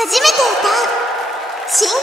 初めて歌う新曲。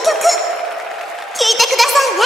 聴いてくださいね。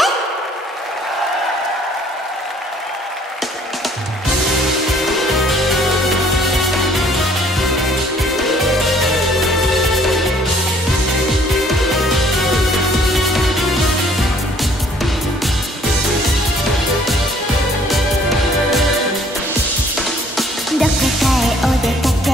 どこかへお出かけ。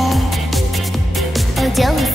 お嬢様。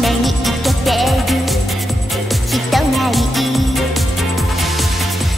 目にイケてる人がい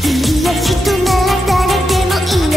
いいや人なら誰でもいいの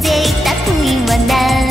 贅沢にはない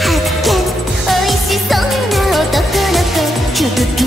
発見おいしそうな男の子チュルル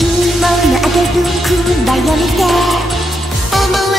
いいものあげるくらいやめて思わ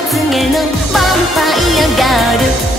まつげのヴァンパイアガール。